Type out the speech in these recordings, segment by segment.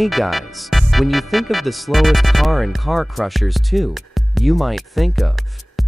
Hey guys, when you think of the slowest car in Car Crushers 2, you might think of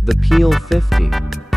the Peel 50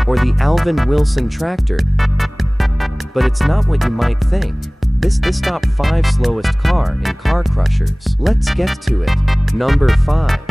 or the Alvin Wilson tractor. But it's not what you might think. This is top 5 slowest car in Car Crushers. Let's get to it. Number 5.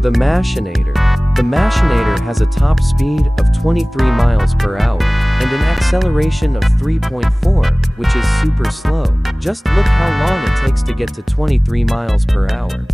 The Machinator. The Machinator has a top speed of 23 miles per hour and an acceleration of 3.4, which is super slow. Just look how long it takes to get to 23 miles per hour.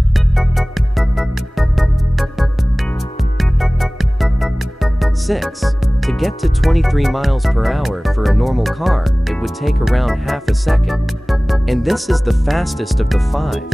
Six. To get to 23 miles per hour for a normal car, it would take around half a second. And this is the fastest of the five.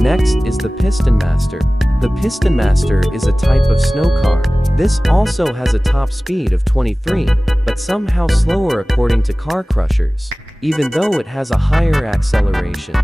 Next is the Piston Master. The Piston Master is a type of snow car. This also has a top speed of 23, but somehow slower according to car crushers, even though it has a higher acceleration.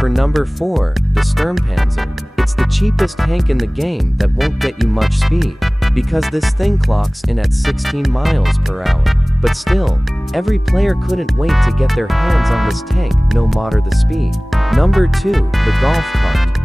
For number 4, the Sturmpanzer. It's the cheapest tank in the game that won't get you much speed, because this thing clocks in at 16 miles per hour. But still, every player couldn't wait to get their hands on this tank no matter the speed. Number 2, the Golf Cart.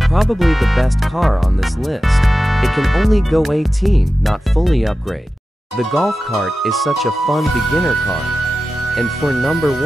Probably the best car on this list. It can only go 18, not fully upgrade. The Golf Cart is such a fun beginner car. And for number 1,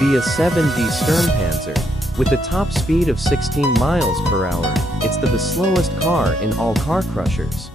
the A7V Sturmpanzer. With a top speed of 16 miles per hour, it's the, the slowest car in all car crushers.